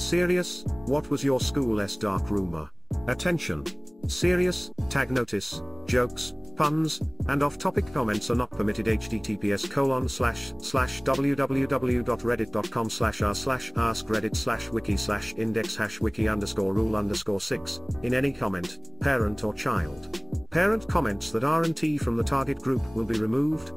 Serious, what was your school's dark rumor? Attention. Serious, tag notice, jokes, puns, and off-topic comments are not permitted https colon slash slash www.reddit.com slash r slash ask reddit slash wiki slash index hash wiki underscore rule underscore 6, in any comment, parent or child. Parent comments that are-T from the target group will be removed,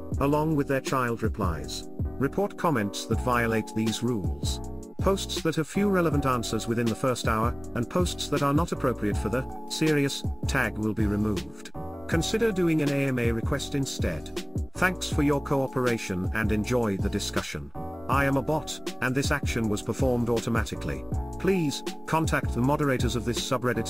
along with their child replies. Report comments that violate these rules. Posts that have few relevant answers within the first hour, and posts that are not appropriate for the serious tag will be removed. Consider doing an AMA request instead. Thanks for your cooperation and enjoy the discussion. I am a bot, and this action was performed automatically. Please, contact the moderators of this subreddit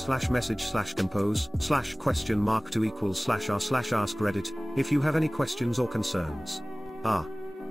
slash message slash compose slash question mark to equals slash r slash ask reddit, if you have any questions or concerns. Ah.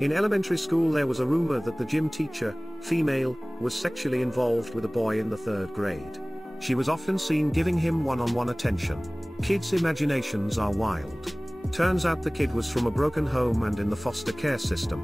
In elementary school there was a rumor that the gym teacher, female, was sexually involved with a boy in the third grade. She was often seen giving him one-on-one attention. Kids' imaginations are wild. Turns out the kid was from a broken home and in the foster care system.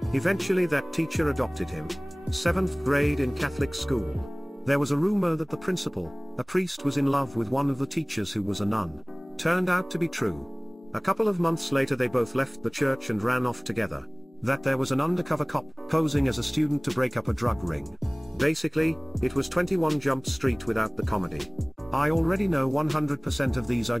Eventually that teacher adopted him. 7th grade in Catholic school. There was a rumor that the principal, a priest was in love with one of the teachers who was a nun. Turned out to be true. A couple of months later they both left the church and ran off together. That there was an undercover cop posing as a student to break up a drug ring. Basically, it was 21 Jump Street without the comedy. I already know 100% of these are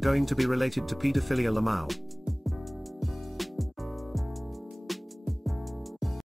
going to be related to pedophilia Lamau.